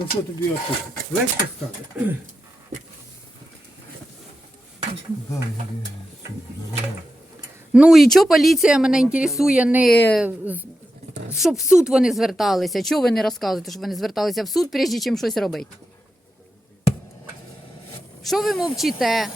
Ну що тобі отут? Легко стане? Ну і чого поліція мене інтересує, не щоб в суд вони зверталися. Чого ви не розказуєте, щоб вони зверталися в суд, прежде чим щось робити? Що ви мовчите?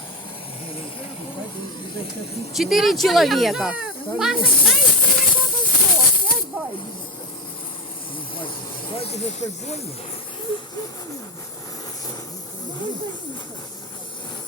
Чотири чоловіка. Паша, знаєш,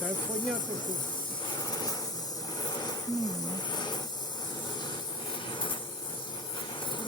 Та понятно, що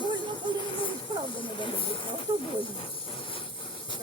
Больно, коли не можуть правду не говорити, а то больно.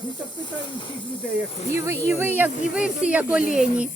Ми так питаємо всіх людей, як вони. І ви, і ви, як, і ви всі як олені.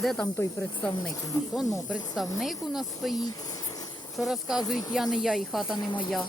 Де там той представник у нас? Оно, представник у нас стоїть. Що розказують, я не я і хата не моя.